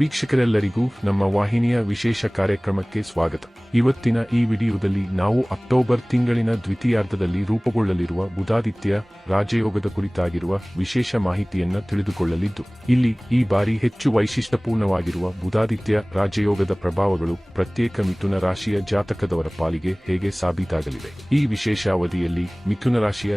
ವೀಕ್ಷಕರೆಲ್ಲರಿಗೂ ನಮ್ಮ ವಾಹಿನಿಯ ವಿಶೇಷ ಕಾರ್ಯಕ್ರಮಕ್ಕೆ ಸ್ವಾಗತ. ಇವತ್ತಿನ ಈ ವಿಡಿಯೋದಲ್ಲಿ ನಾವು ಅಕ್ಟೋಬರ್ ತಿಂಗಳಿನ ದ್ವಿತೀಯಾರ್ಧದಲ್ಲಿ ರೂಪುಗೊಳ್ಳಲಿರುವ ಬುಧಾದಿತ್ಯ ರಾಜಯೋಗದ ಕುರಿತಾಗಿರುವ ವಿಶೇಷ ಮಾಹಿತಿಯನ್ನು ತಿಳಿದುಕೊಳ್ಳಲಿದ್ದು, ಇಲ್ಲಿ ಈ ಬಾರಿ ಹೆಚ್ಚು ವೈಶಿಷ್ಟ್ಯಪೂರ್ಣವಾಗಿರುವ ಬುಧಾದಿತ್ಯ ರಾಜಯೋಗದ ಪ್ರಭಾವಗಳು ಪ್ರತ್ಯೇಕ ಮಿಥುನ ರಾಶಿಯ ಜಾತಕದವರ ಪಾಲಿಗೆ ಹೇಗೆ ಸಾಬೀತಾಗಲಿವೆ? ಈ ವಿಶೇಷ ಅವಧಿಯಲ್ಲಿ ಮಿಥುನ ರಾಶಿಯ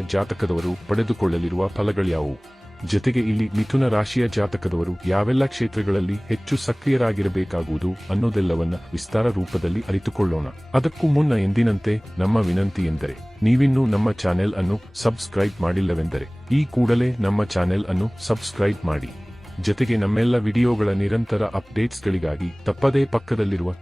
ಜಾತಕದವರು ಪಡೆದುಕೊಳ್ಳಲಿರುವ ಫಲಗಳ್ಯಾವುವು ಜೊತೆಗೆ ಇಲ್ಲಿ ಮಿಥುನ ರಾಶಿಯ ಜಾತಕದವರು ಯಾವೆಲ್ಲ ಕ್ಷೇತ್ರಗಳಲ್ಲಿ ಹೆಚ್ಚು ಸಕ್ರಿಯರಾಗಿರಬೇಕಾಗುವುದು ಅನ್ನೋದೆಲ್ಲವನ್ನ ವಿಸ್ತಾರ ರೂಪದಲ್ಲಿ ಅರಿತುಕೊಳ್ಳೋಣ. ಅದಕ್ಕೂ ಮುನ್ನ ಎಂದಿನಂತೆ ನಮ್ಮ ವಿನಂತಿ ಎಂದರೆ, ನೀವಿನ್ನೂ ನಮ್ಮ ಚಾನೆಲ್ ಅನ್ನು ಸಬ್ಸ್ಕ್ರೈಬ್ ಮಾಡಿಲ್ಲವೆಂದರೆ, ಈ ಕೂಡಲೇ ನಮ್ಮ ಚಾನೆಲ್ ಅನ್ನು ಸಬ್ಸ್ಕ್ರೈಬ್ ಮಾಡಿ. ಜೊತೆಗೆ ನಮ್ಮೆಲ್ಲ ವಿಡಿಯೋಗಳ ನಿರಂತರ ಅಪ್ಡೇಟ್ಸ್ಗಳಿಗಾಗಿ ತಪ್ಪದೇ ಪಕ್ಕದಲ್ಲಿರುವ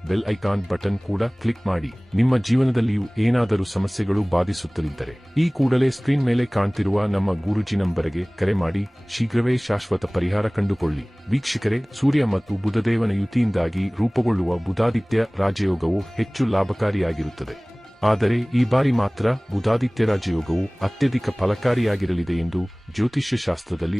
ಬೆಲ್ ಐಕಾನ್ ಬಟನ್ ಕೂಡ ಕ್ಲಿಕ್ ಮಾಡಿ. ನಿಮ್ಮ ಜೀವನದಲ್ಲಿಯೂ ಏನಾದರೂ ಸಮಸ್ಯೆಗಳು ಬಾಧಿಸುತ್ತಲಿದ್ದರೆ ಈ ಕೂಡಲೇ ಸ್ಕ್ರೀನ್ ಮೇಲೆ ಕಾಣ್ತಿರುವ ನಮ್ಮ ಗುರುಜಿ ನಂಬರ್ಗೆ ಕರೆ ಮಾಡಿ. ಶೀಘ್ರವೇ ಶಾಶ್ವತ ಪರಿಹಾರ ಕಂಡುಕೊಳ್ಳಿ. ವೀಕ್ಷಕರೇ, ಸೂರ್ಯ ಮತ್ತು ಬುಧದೇವನ ಯುತಿಯಿಂದಾಗಿ ರೂಪುಗೊಳ್ಳುವ ಬುಧಾದಿತ್ಯ ರಾಜಯೋಗವು ಹೆಚ್ಚು ಲಾಭಕಾರಿಯಾಗಿರುತ್ತದೆ. ಆದರೆ ಈ ಬಾರಿ ಮಾತ್ರ ಬುಧಾದಿತ್ಯ ರಾಜಯೋಗವು ಅತ್ಯಧಿಕ ಫಲಕಾರಿಯಾಗಿರಲಿದೆ ಎಂದು ಜ್ಯೋತಿಷ್ಯ ಶಾಸ್ತ್ರದಲ್ಲಿ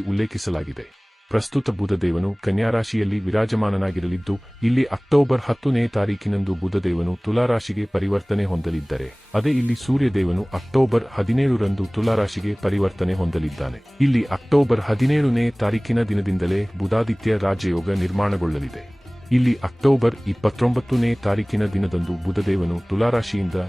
ಉಲ್ಲೇಖಿಸಲಾಗಿದೆ. ಪ್ರಸ್ತುತ ಬುಧದೇವನು ಕನ್ಯಾರಾಶಿಯಲ್ಲಿ ವಿರಾಜಮಾನನಾಗಿರಲಿದ್ದು, ಇಲ್ಲಿ ಅಕ್ಟೋಬರ್ ಹತ್ತನೇ ತಾರೀಕಿನಂದು ಬುಧದೇವನು ತುಲಾರಾಶಿಗೆ ಪರಿವರ್ತನೆ ಹೊಂದಲಿದ್ದಾರೆ, ಅದೇ ಇಲ್ಲಿ ಸೂರ್ಯದೇವನು ಅಕ್ಟೋಬರ್ ಹದಿನೇಳರಂದು ತುಲಾರಾಶಿಗೆ ಪರಿವರ್ತನೆ ಹೊಂದಲಿದ್ದಾನೆ. ಇಲ್ಲಿ ಅಕ್ಟೋಬರ್ ಹದಿನೇಳನೇ ತಾರೀಕಿನ ದಿನದಿಂದಲೇ ಬುಧಾದಿತ್ಯ ರಾಜಯೋಗ ನಿರ್ಮಾಣಗೊಳ್ಳಲಿದೆ. ಇಲ್ಲಿ ಅಕ್ಟೋಬರ್ ಇಪ್ಪತ್ತೊಂಬತ್ತನೇ ತಾರೀಕಿನ ದಿನದಂದು ಬುಧದೇವನು ತುಲಾರಾಶಿಯಿಂದ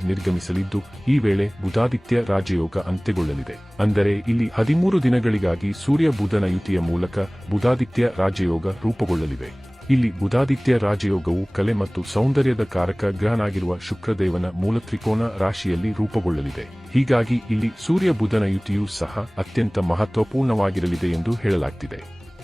ನಿರ್ಗಮಿಸಲಿದ್ದು, ಈ ವೇಳೆ ಬುಧಾದಿತ್ಯ ರಾಜಯೋಗ ಅಂತ್ಯಗೊಳ್ಳಲಿದೆ. ಅಂದರೆ ಇಲ್ಲಿ ಹದಿಮೂರು ದಿನಗಳಿಗಾಗಿ ಸೂರ್ಯ ಬುಧನ ಯುತಿಯ ಮೂಲಕ ಬುಧಾದಿತ್ಯ ರಾಜಯೋಗ ರೂಪುಗೊಳ್ಳಲಿವೆ. ಇಲ್ಲಿ ಬುಧಾದಿತ್ಯ ರಾಜಯೋಗವು ಕಲೆ ಮತ್ತು ಸೌಂದರ್ಯದ ಕಾರಕ ಗ್ರಹನಾಗಿರುವ ಶುಕ್ರದೇವನ ಮೂಲ ತ್ರಿಕೋನ ರಾಶಿಯಲ್ಲಿ ರೂಪುಗೊಳ್ಳಲಿದೆ. ಹೀಗಾಗಿ ಇಲ್ಲಿ ಸೂರ್ಯ ಬುಧನ ಯುತಿಯೂ ಸಹ ಅತ್ಯಂತ ಮಹತ್ವಪೂರ್ಣವಾಗಿರಲಿದೆ ಎಂದು ಹೇಳಲಾಗ್ತಿದೆ.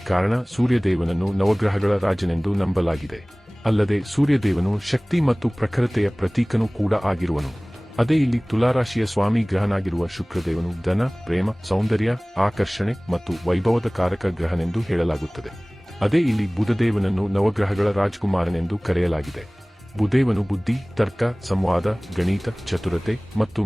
ಕಾರಣ ಸೂರ್ಯದೇವನನ್ನು ನವಗ್ರಹಗಳ ರಾಜನೆಂದು ನಂಬಲಾಗಿದೆ. ಅಲ್ಲದೆ ಸೂರ್ಯದೇವನು ಶಕ್ತಿ ಮತ್ತು ಪ್ರಖರತೆಯ ಪ್ರತೀಕನೂ ಕೂಡ ಆಗಿರುವನು. ಅದೇ ಇಲ್ಲಿ ತುಲಾರಾಶಿಯ ಸ್ವಾಮಿ ಗ್ರಹನಾಗಿರುವ ಶುಕ್ರದೇವನು ಧನ, ಪ್ರೇಮ, ಸೌಂದರ್ಯ, ಆಕರ್ಷಣೆ ಮತ್ತು ವೈಭವದ ಕಾರಕ ಗ್ರಹನೆಂದು ಹೇಳಲಾಗುತ್ತದೆ. ಅದೇ ಇಲ್ಲಿ ಬುಧದೇವನನ್ನು ನವಗ್ರಹಗಳ ರಾಜಕುಮಾರನೆಂದು ಕರೆಯಲಾಗಿದೆ. ಬುಧೇವನು ಬುದ್ಧಿ, ತರ್ಕ, ಸಂವಾದ, ಗಣಿತ, ಚತುರತೆ ಮತ್ತು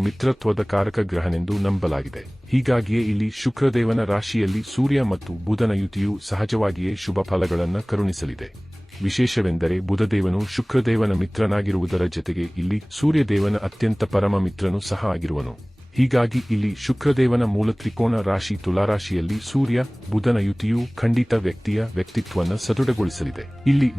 ಮಿತ್ರತ್ವದ ಕಾರಕ ಗ್ರಹನೆಂದು ನಂಬಲಾಗಿದೆ. ಹೀಗಾಗಿಯೇ ಇಲ್ಲಿ ಶುಕ್ರದೇವನ ರಾಶಿಯಲ್ಲಿ ಸೂರ್ಯ ಮತ್ತು ಬುಧನ ಯುತಿಯು ಸಹಜವಾಗಿಯೇ ಶುಭ ಫಲಗಳನ್ನು ಕರುಣಿಸಲಿದೆ. ವಿಶೇಷವೆಂದರೆ ಬುಧದೇವನು ಶುಕ್ರದೇವನ ಮಿತ್ರನಾಗಿರುವುದರ ಜೊತೆಗೆ ಇಲ್ಲಿ ಸೂರ್ಯದೇವನ ಅತ್ಯಂತ ಪರಮ ಮಿತ್ರನು ಸಹ ಆಗಿರುವನು. ಹೀಗಾಗಿ ಇಲ್ಲಿ ಶುಕ್ರದೇವನ ಮೂಲ ತ್ರಿಕೋನ ರಾಶಿ ತುಲಾರಾಶಿಯಲ್ಲಿ ಸೂರ್ಯ, ಬುಧನ ಯುತಿಯು ಖಂಡಿತ ವ್ಯಕ್ತಿಯ ವ್ಯಕ್ತಿತ್ವವನ್ನು ಸದೃಢಗೊಳಿಸಲಿದೆ. ಇಲ್ಲಿ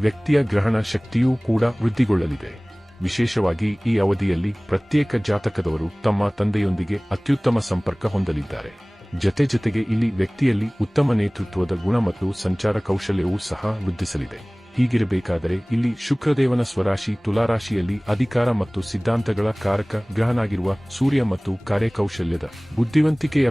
ವ್ಯಕ್ತಿಯ ಗ್ರಹಣ ಶಕ್ತಿಯೂ ಕೂಡ ವೃದ್ಧಿಗೊಳ್ಳಲಿದೆ. ವಿಶೇಷವಾಗಿ ಈ ಅವಧಿಯಲ್ಲಿ ಪ್ರತ್ಯೇಕ ಜಾತಕದವರು ತಮ್ಮ ತಂದೆಯೊಂದಿಗೆ ಅತ್ಯುತ್ತಮ ಸಂಪರ್ಕ ಹೊಂದಲಿದ್ದಾರೆ. ಜತೆ ಜತೆಗೆ ಇಲ್ಲಿ ವ್ಯಕ್ತಿಯಲ್ಲಿ ಉತ್ತಮ ನೇತೃತ್ವದ ಗುಣ ಮತ್ತು ಸಂಚಾರ ಕೌಶಲ್ಯವೂ ಸಹ ವೃದ್ಧಿಸಲಿದೆ. ಹೀಗಿರಬೇಕಾದರೆ ಇಲ್ಲಿ ಶುಕ್ರದೇವನ ಸ್ವರಾಶಿ ತುಲಾರಾಶಿಯಲ್ಲಿ ಅಧಿಕಾರ ಮತ್ತು ಸಿದ್ಧಾಂತಗಳ ಕಾರಕ ಗ್ರಹನಾಗಿರುವ ಸೂರ್ಯ ಮತ್ತು ಕಾರ್ಯಕೌಶಲ್ಯದ ಬುದ್ಧಿವಂತಿಕೆಯ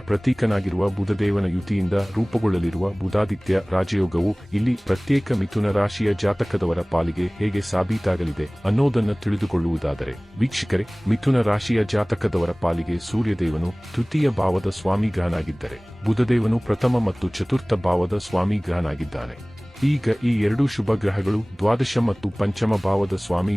ಪ್ರತೀಕನಾಗಿರುವ ಬುಧದೇವನ ಯುತಿಯಿಂದ ರೂಪುಗೊಳ್ಳಲಿರುವ ಬುಧಾದಿತ್ಯ ರಾಜಯೋಗವು ಇಲ್ಲಿ ಪ್ರತ್ಯೇಕ ಮಿಥುನ ರಾಶಿಯ ಜಾತಕದವರ ಪಾಲಿಗೆ ಹೇಗೆ ಸಾಬೀತಾಗಲಿದೆ ಅನ್ನೋದನ್ನು ತಿಳಿದುಕೊಳ್ಳುವುದಾದರೆ, ವೀಕ್ಷಕರೇ, ಮಿಥುನ ರಾಶಿಯ ಜಾತಕದವರ ಪಾಲಿಗೆ ಸೂರ್ಯದೇವನು ತೃತೀಯ ಭಾವದ ಸ್ವಾಮಿ ಗ್ರಹನಾಗಿದ್ದರೆ ಬುಧದೇವನು ಪ್ರಥಮ ಮತ್ತು ಚತುರ್ಥ ಭಾವದ ಸ್ವಾಮಿ ಗ್ರಹನಾಗಿದ್ದಾನೆ ಈಗ ಈ ಎರಡೂ ಶುಭ ಗ್ರಹಗಳು ದ್ವಾದಶ ಮತ್ತು ಪಂಚಮ ಭಾವದ ಸ್ವಾಮಿ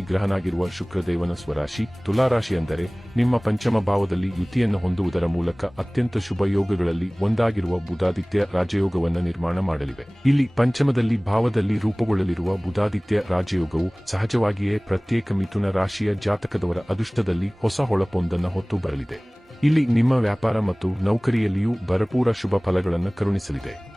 ಗ್ರಹನಾಗಿರುವ ಶುಕ್ರದೇವನ ಸ್ವರಾಶಿ ತುಲಾರಾಶಿ ಅಂದರೆ ನಿಮ್ಮ ಪಂಚಮ ಭಾವದಲ್ಲಿ ಯುತಿಯನ್ನು ಹೊಂದುವುದರ ಮೂಲಕ ಅತ್ಯಂತ ಶುಭ ಯೋಗಗಳಲ್ಲಿ ಒಂದಾಗಿರುವ ಬುಧಾದಿತ್ಯ ರಾಜಯೋಗವನ್ನು ನಿರ್ಮಾಣ ಮಾಡಲಿವೆ. ಇಲ್ಲಿ ಪಂಚಮದಲ್ಲಿ ಭಾವದಲ್ಲಿ ರೂಪುಗೊಳ್ಳಲಿರುವ ಬುಧಾದಿತ್ಯ ರಾಜಯೋಗವು ಸಹಜವಾಗಿಯೇ ಪ್ರತ್ಯೇಕ ಮಿಥುನ ರಾಶಿಯ ಜಾತಕದವರ ಅದೃಷ್ಟದಲ್ಲಿ ಹೊಸ ಹೊಳಪೊಂದನ್ನು ಹೊತ್ತು ಬರಲಿದೆ. ಇಲ್ಲಿ ನಿಮ್ಮ ವ್ಯಾಪಾರ ಮತ್ತು ನೌಕರಿಯಲ್ಲಿಯೂ ಭರಪೂರ ಶುಭ ಫಲಗಳನ್ನು ಕರುಣಿಸಲಿದೆ.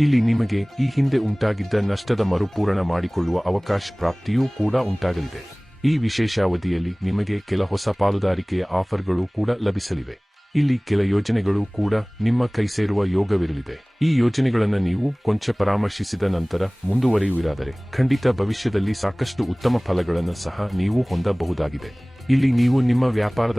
ಇಲ್ಲಿ ನಿಮಗೆ ಈ ಹಿಂದೆ ಉಂಟಾಗಿದ್ದ ನಷ್ಟದ ಮರುಪೂರಣ ಮಾಡಿಕೊಳ್ಳುವ ಅವಕಾಶ ಪ್ರಾಪ್ತಿಯೂ ಕೂಡ ಉಂಟಾಗಲಿದೆ. ಈ ವಿಶೇಷ ಅವಧಿಯಲ್ಲಿ ನಿಮಗೆ ಕೆಲ ಹೊಸ ಪಾಲುದಾರಿಕೆಯ ಆಫರ್ಗಳು ಕೂಡ ಲಭಿಸಲಿವೆ. ಇಲ್ಲಿ ಕೆಲ ಯೋಜನೆಗಳು ಕೂಡ ನಿಮ್ಮ ಕೈ ಸೇರುವ ಯೋಗವಿರಲಿದೆ. ಈ ಯೋಜನೆಗಳನ್ನು ನೀವು ಕೊಂಚ ಪರಾಮರ್ಶಿಸಿದ ನಂತರ ಮುಂದುವರಿಯುವಿರಾದರೆ ಖಂಡಿತ ಭವಿಷ್ಯದಲ್ಲಿ ಸಾಕಷ್ಟು ಉತ್ತಮ ಫಲಗಳನ್ನು ಸಹ ನೀವು ಹೊಂದಬಹುದಾಗಿದೆ. ಇಲ್ಲಿ ನೀವು ನಿಮ್ಮ ವ್ಯಾಪಾರದ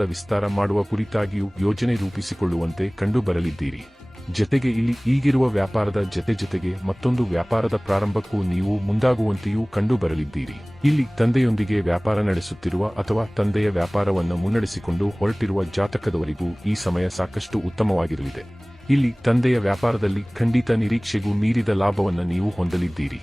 ವಿಸ್ತಾರ ಮಾಡುವ ಕುರಿತಾಗಿಯೂ ಯೋಜನೆ ರೂಪಿಸಿಕೊಳ್ಳುವಂತೆ ಕಂಡುಬರಲಿದ್ದೀರಿ. ಜತೆಗೆ ಇಲ್ಲಿ ಈಗಿರುವ ವ್ಯಾಪಾರದ ಜತೆ ಜತೆಗೆ ಮತ್ತೊಂದು ವ್ಯಾಪಾರದ ಪ್ರಾರಂಭಕ್ಕೂ ನೀವು ಮುಂದಾಗುವಂತೆಯೂ ಕಂಡುಬರಲಿದ್ದೀರಿ. ಇಲ್ಲಿ ತಂದೆಯೊಂದಿಗೆ ವ್ಯಾಪಾರ ನಡೆಸುತ್ತಿರುವ ಅಥವಾ ತಂದೆಯ ವ್ಯಾಪಾರವನ್ನು ಮುನ್ನಡೆಸಿಕೊಂಡು ಹೊರಟಿರುವ ಜಾತಕದವರಿಗೂ ಈ ಸಮಯ ಸಾಕಷ್ಟು ಉತ್ತಮವಾಗಿರಲಿದೆ. ಇಲ್ಲಿ ತಂದೆಯ ವ್ಯಾಪಾರದಲ್ಲಿ ಖಂಡಿತ ನಿರೀಕ್ಷೆಗೂ ಮೀರಿದ ಲಾಭವನ್ನು ನೀವು ಹೊಂದಲಿದ್ದೀರಿ.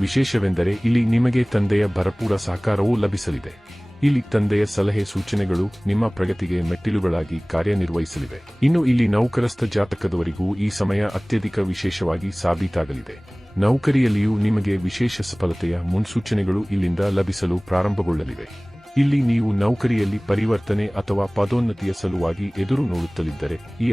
ವಿಶೇಷವೆಂದರೆ ಇಲ್ಲಿ ನಿಮಗೆ ತಂದೆಯ ಭರಪೂರ ಸಹಕಾರವೂ ಲಭಿಸಲಿದೆ. ಇಲ್ಲಿ ತಂದೆಯ ಸಲಹೆ ಸೂಚನೆಗಳು ನಿಮ್ಮ ಪ್ರಗತಿಗೆ ಮೆಟ್ಟಿಲುಗಳಾಗಿ ಕಾರ್ಯನಿರ್ವಹಿಸಲಿವೆ. ಇನ್ನು ಇಲ್ಲಿ ನೌಕರಸ್ಥ ಜಾತಕದವರಿಗೂ ಈ ಸಮಯ ಅತ್ಯಧಿಕ ವಿಶೇಷವಾಗಿ ಸಾಬೀತಾಗಲಿದೆ. ನೌಕರಿಯಲ್ಲಿಯೂ ನಿಮಗೆ ವಿಶೇಷ ಸಫಲತೆಯ ಮುನ್ಸೂಚನೆಗಳು ಇಲ್ಲಿಂದ ಲಭಿಸಲು ಪ್ರಾರಂಭಗೊಳ್ಳಲಿವೆ. ಇಲ್ಲಿ ನೀವು ನೌಕರಿಯಲ್ಲಿ ಪರಿವರ್ತನೆ ಅಥವಾ ಪದೋನ್ನತಿಯ ಸಲುವಾಗಿ ಎದುರು ನೋಡುತ್ತಲಿದ್ದರೆ, ಈ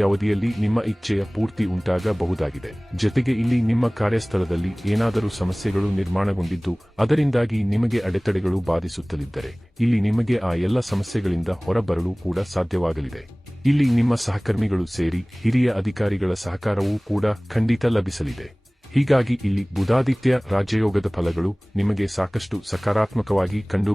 ಅವಧಿಯಲ್ಲಿ ನಿಮ್ಮ ಇಚ್ಛೆಯ ಪೂರ್ತಿ ಉಂಟಾಗಬಹುದಾಗಿದೆ. ಜೊತೆಗೆ ಇಲ್ಲಿ ನಿಮ್ಮ ಕಾರ್ಯಸ್ಥಳದಲ್ಲಿ ಏನಾದರೂ ಸಮಸ್ಯೆಗಳು ನಿರ್ಮಾಣಗೊಂಡಿದ್ದು, ಅದರಿಂದಾಗಿ ನಿಮಗೆ ಅಡೆತಡೆಗಳು ಬಾಧಿಸುತ್ತಲಿದ್ದರೆ, ಇಲ್ಲಿ ನಿಮಗೆ ಆ ಎಲ್ಲ ಸಮಸ್ಯೆಗಳಿಂದ ಹೊರಬರಲು ಕೂಡ ಸಾಧ್ಯವಾಗಲಿದೆ. ಇಲ್ಲಿ ನಿಮ್ಮ ಸಹಕರ್ಮಿಗಳು ಸೇರಿ ಹಿರಿಯ ಅಧಿಕಾರಿಗಳ ಸಹಕಾರವೂ ಕೂಡ ಖಂಡಿತ ಲಭಿಸಲಿದೆ. ಹೀಗಾಗಿ ಇಲ್ಲಿ ಬುಧಾದಿತ್ಯ ರಾಜಯೋಗದ ಫಲಗಳು ನಿಮಗೆ ಸಾಕಷ್ಟು ಸಕಾರಾತ್ಮಕವಾಗಿ ಕಂಡು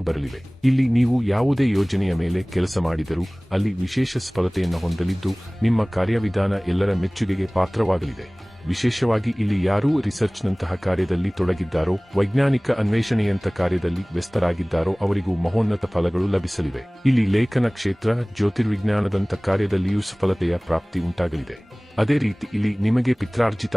ಬರಲಿವೆ ಇಲ್ಲಿ ನೀವು ಯಾವುದೇ ಯೋಜನೆಯ ಮೇಲೆ ಕೆಲಸ ಮಾಡಿದರೂ ಅಲ್ಲಿ ವಿಶೇಷ ಸ್ಫಲತೆಯನ್ನು ಹೊಂದಲಿದ್ದು ನಿಮ್ಮ ಕಾರ್ಯವಿಧಾನ ಎಲ್ಲರ ಮೆಚ್ಚುಗೆಗೆ ಪಾತ್ರವಾಗಲಿದೆ. ವಿಶೇಷವಾಗಿ ಇಲ್ಲಿ ಯಾರೂ ರಿಸರ್ಚ್ನಂತಹ ಕಾರ್ಯದಲ್ಲಿ ತೊಡಗಿದ್ದಾರೋ, ವೈಜ್ಞಾನಿಕ ಅನ್ವೇಷಣೆಯಂತ ಕಾರ್ಯದಲ್ಲಿ ವ್ಯಸ್ತರಾಗಿದ್ದಾರೋ ಅವರಿಗೂ ಮಹೋನ್ನತ ಫಲಗಳು ಲಭಿಸಲಿವೆ. ಇಲ್ಲಿ ಲೇಖನ ಕ್ಷೇತ್ರ, ಜ್ಯೋತಿರ್ವಿಜ್ಞಾನದಂಥ ಕಾರ್ಯದಲ್ಲಿಯೂ ಸಫಲತೆಯ ಪ್ರಾಪ್ತಿ ಉಂಟಾಗಲಿದೆ. ಅದೇ ರೀತಿ ಇಲ್ಲಿ ನಿಮಗೆ ಪಿತ್ರಾರ್ಜಿತ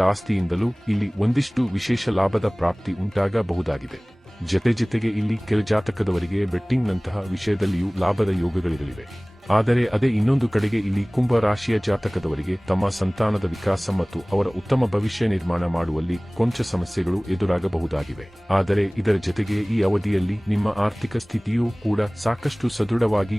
ಆಸ್ತಿಯಿಂದಲೂ ಇಲ್ಲಿ ಒಂದಿಷ್ಟು ವಿಶೇಷ ಲಾಭದ ಪ್ರಾಪ್ತಿ ಉಂಟಾಗಬಹುದಾಗಿದೆ. ಜತೆ ಜತೆಗೆ ಇಲ್ಲಿ ಕೆಲ ಜಾತಕದವರಿಗೆ ಬೆಟ್ಟಿಂಗ್ನಂತಹ ವಿಷಯದಲ್ಲಿಯೂ ಲಾಭದ ಯೋಗಗಳಿರಲಿವೆ. ಆದರೆ ಅದೇ ಇನ್ನೊಂದು ಕಡೆಗೆ ಇಲ್ಲಿ ಕುಂಭ ರಾಶಿಯ ಜಾತಕದವರಿಗೆ ತಮ್ಮ ಸಂತಾನದ ವಿಕಾಸ ಮತ್ತು ಅವರ ಉತ್ತಮ ಭವಿಷ್ಯ ನಿರ್ಮಾಣ ಮಾಡುವಲ್ಲಿ ಕೊಂಚ ಸಮಸ್ಯೆಗಳು ಎದುರಾಗಬಹುದಾಗಿವೆ. ಆದರೆ ಇದರ ಜತೆಗೆ ಈ ಅವಧಿಯಲ್ಲಿ ನಿಮ್ಮ ಆರ್ಥಿಕ ಸ್ಥಿತಿಯೂ ಕೂಡ ಸಾಕಷ್ಟು ಸದೃಢವಾಗಿ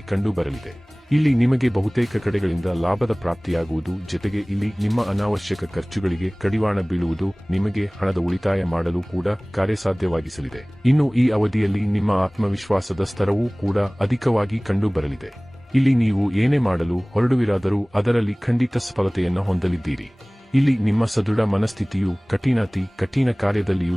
ಕಂಡುಬರಲಿದೆ. ಇಲ್ಲಿ ನಿಮಗೆ ಬಹುತೇಕ ಕಡೆಗಳಿಂದ ಲಾಭದ ಪ್ರಾಪ್ತಿಯಾಗುವುದು, ಜೊತೆಗೆ ಇಲ್ಲಿ ನಿಮ್ಮ ಅನಾವಶ್ಯಕ ಖರ್ಚುಗಳಿಗೆ ಕಡಿವಾಣ ಬೀಳುವುದು ನಿಮಗೆ ಹಣದ ಉಳಿತಾಯ ಮಾಡಲು ಕೂಡ ಕಾರ್ಯಸಾಧ್ಯವಾಗಿಸಲಿದೆ. ಇನ್ನು ಈ ಅವಧಿಯಲ್ಲಿ ನಿಮ್ಮ ಆತ್ಮವಿಶ್ವಾಸದ ಸ್ತರವೂ ಕೂಡ ಅಧಿಕವಾಗಿ ಕಂಡುಬರಲಿದೆ. ಇಲ್ಲಿ ನೀವು ಏನೇ ಮಾಡಲು ಹೊರಡುವಿರಾದರೂ ಅದರಲ್ಲಿ ಖಂಡಿತ ಸಫಲತೆಯನ್ನು ಹೊಂದಲಿದ್ದೀರಿ. ಇಲ್ಲಿ ನಿಮ್ಮ ಸದೃಢ ಮನಸ್ಥಿತಿಯು ಕಠಿಣತಿ, ಕಠಿಣ ಕಾರ್ಯದಲ್ಲಿಯೂ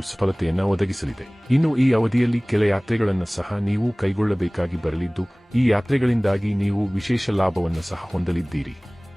ಸಫಲತೆಯನ್ನು ಒದಗಿಸಲಿದೆ. ಇನ್ನು ಈ ಅವಧಿಯಲ್ಲಿ ಕೆಲ ಯಾತ್ರೆಗಳನ್ನು ಸಹ ನೀವು ಕೈಗೊಳ್ಳಬೇಕಾಗಿ ಬರಲಿದ್ದು, ಈ ಯಾತ್ರೆಗಳಿಂದಾಗಿ ನೀವು ವಿಶೇಷ ಲಾಭವನ್ನು ಸಹ ಹೊಂದಲಿದ್ದೀರಿ.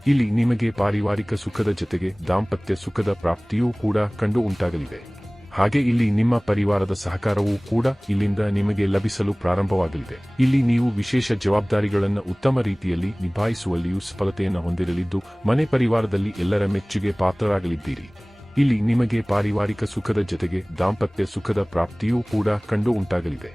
ಇಲ್ಲಿ ನಿಮಗೆ ಪಾರಿವಾರಿಕ ಸುಖದ ಜೊತೆಗೆ ದಾಂಪತ್ಯ ಸುಖದ ಪ್ರಾಪ್ತಿಯೂ ಕೂಡ ಕಂಡು ಉಂಟಾಗಲಿದೆ. ಹಾಗೆ ಇಲ್ಲಿ ನಿಮ್ಮ ಪರಿವಾರದ ಸಹಕಾರವೂ ಕೂಡ ಇಲ್ಲಿಂದ ನಿಮಗೆ ಲಭಿಸಲು ಪ್ರಾರಂಭವಾಗಲಿದೆ. ಇಲ್ಲಿ ನೀವು ವಿಶೇಷ ಜವಾಬ್ದಾರಿಗಳನ್ನು ಉತ್ತಮ ರೀತಿಯಲ್ಲಿ ನಿಭಾಯಿಸುವಲ್ಲಿಯೂ ಸಫಲತೆಯನ್ನು ಹೊಂದಿರಲಿದ್ದು, ಮನೆ ಪರಿವಾರದಲ್ಲಿ ಎಲ್ಲರ ಮೆಚ್ಚುಗೆ ಪಾತ್ರರಾಗಲಿದ್ದೀರಿ. ಇಲ್ಲಿ ನಿಮಗೆ ಪಾರಿವಾರಿಕ ಸುಖದ ಜೊತೆಗೆ ದಾಂಪತ್ಯ ಸುಖದ ಪ್ರಾಪ್ತಿಯೂ ಕೂಡ ಕಂಡು ಉಂಟಾಗಲಿದೆ.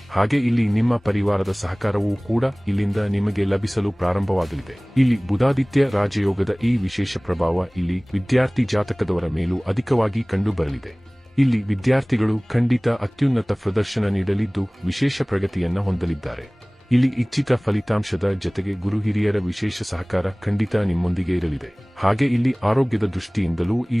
ಹಾಗೆ ಇಲ್ಲಿ ನಿಮ್ಮ ಪರಿವಾರದ ಸಹಕಾರವೂ ಕೂಡ ಇಲ್ಲಿಂದ ನಿಮಗೆ ಲಭಿಸಲು ಪ್ರಾರಂಭವಾಗಲಿದೆ. ಇಲ್ಲಿ ಬುಧಾದಿತ್ಯ ರಾಜಯೋಗದ ಈ ವಿಶೇಷ ಪ್ರಭಾವ ಇಲ್ಲಿ ವಿದ್ಯಾರ್ಥಿ ಜಾತಕದವರ ಮೇಲೂ ಅಧಿಕವಾಗಿ ಕಂಡುಬರಲಿದೆ. ಇಲ್ಲಿ ವಿದ್ಯಾರ್ಥಿಗಳು ಖಂಡಿತ ಅತ್ಯುನ್ನತ ಪ್ರದರ್ಶನ ನೀಡಲಿದ್ದು ವಿಶೇಷ ಪ್ರಗತಿಯನ್ನ ಹೊಂದಲಿದ್ದಾರೆ. ಇಲ್ಲಿ ಇಚ್ಛಿತ ಫಲಿತಾಂಶದ ಜತೆಗೆ ಗುರು ಹಿರಿಯರ ವಿಶೇಷ ಸಹಕಾರ ಖಂಡಿತ ನಿಮ್ಮೊಂದಿಗೆ ಇರಲಿದೆ. ಹಾಗೆ ಇಲ್ಲಿ ಆರೋಗ್ಯದ ದೃಷ್ಟಿಯಿಂದಲೂ ಈ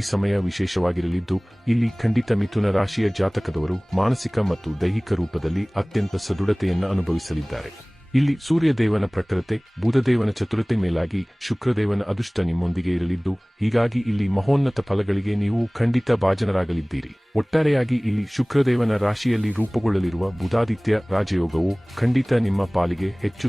ಸಮಯ ವಿಶೇಷವಾಗಿರಲಿದ್ದು, ಇಲ್ಲಿ ಖಂಡಿತ ಮಿಥುನ ರಾಶಿಯ ಜಾತಕದವರು ಮಾನಸಿಕ ಮತ್ತು ದೈಹಿಕ ರೂಪದಲ್ಲಿ ಅತ್ಯಂತ ಸದೃಢತೆಯನ್ನು ಅನುಭವಿಸಲಿದ್ದಾರೆ. ಇಲ್ಲಿ ಸೂರ್ಯದೇವನ ಪ್ರಖರತೆ ಬುಧದೇವನ ಚತುರತೆ ಮೇಲಾಗಿ ಶುಕ್ರದೇವನ ಅದೃಷ್ಟ ನಿಮ್ಮೊಂದಿಗೆ ಇರಲಿದ್ದು, ಹೀಗಾಗಿ ಇಲ್ಲಿ ಮಹೋನ್ನತ ಫಲಗಳಿಗೆ ನೀವು ಖಂಡಿತ ಭಾಜನರಾಗಲಿದ್ದೀರಿ. ಒಟ್ಟಾರೆಯಾಗಿ ಇಲ್ಲಿ ಶುಕ್ರದೇವನ ರಾಶಿಯಲ್ಲಿ ರೂಪುಗೊಳ್ಳಲಿರುವ ಬುಧಾದಿತ್ಯ ರಾಜಯೋಗವು ಖಂಡಿತ ನಿಮ್ಮ ಪಾಲಿಗೆ ಹೆಚ್ಚು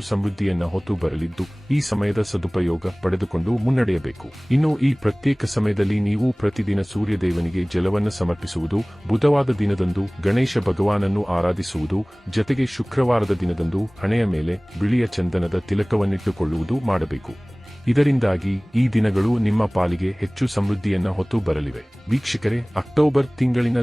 ಸಮೃದ್ಧಿಯನ್ನ ಹೊತ್ತು ಬರಲಿದ್ದು, ಈ ಸಮಯದ ಸದುಪಯೋಗ ಪಡೆದುಕೊಂಡು ಮುನ್ನಡೆಯಬೇಕು. ಇನ್ನು ಈ ಪ್ರತ್ಯೇಕ ಸಮಯದಲ್ಲಿ ನೀವು ಪ್ರತಿದಿನ ಸೂರ್ಯದೇವನಿಗೆ ಜಲವನ್ನು ಸಮರ್ಪಿಸುವುದು, ಬುಧವಾದ ದಿನದಂದು ಗಣೇಶ ಭಗವಾನನ್ನು ಆರಾಧಿಸುವುದು, ಜತೆಗೆ ಶುಕ್ರವಾರದ ದಿನದಂದು ಹಣೆಯ ಮೇಲೆ ಬಿಳಿಯ ಚಂದನದ ತಿಲಕವನ್ನಿಟ್ಟುಕೊಳ್ಳುವುದು ಮಾಡಬೇಕು. ಇದರಿಂದಾಗಿ ಈ ದಿನಗಳು ನಿಮ್ಮ ಪಾಲಿಗೆ ಹೆಚ್ಚು ಸಮೃದ್ಧಿಯನ್ನ ಹೊತ್ತು ಬರಲಿವೆ. ವೀಕ್ಷಕರೇ, ಅಕ್ಟೋಬರ್ ತಿಂಗಳಿನ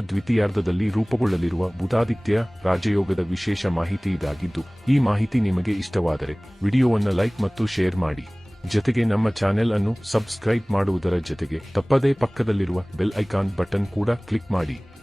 ದ್ವಿತೀಯಾರ್ಧದಲ್ಲಿ ರೂಪುಗೊಳ್ಳಲಿರುವ ಬುಧಾದಿತ್ಯ ರಾಜಯೋಗದ ವಿಶೇಷ ಮಾಹಿತಿ ಇದಾಗಿದ್ದು, ಈ ಮಾಹಿತಿ ನಿಮಗೆ ಇಷ್ಟವಾದರೆ ವಿಡಿಯೋವನ್ನು ಲೈಕ್ ಮತ್ತು ಶೇರ್ ಮಾಡಿ. ಜೊತೆಗೆ ನಮ್ಮ ಚಾನೆಲ್ ಅನ್ನು ಸಬ್ಸ್ಕ್ರೈಬ್ ಮಾಡುವುದರ ಜೊತೆಗೆ ತಪ್ಪದೇ ಪಕ್ಕದಲ್ಲಿರುವ ಬೆಲ್ ಐಕಾನ್ ಬಟನ್ ಕೂಡ ಕ್ಲಿಕ್ ಮಾಡಿ.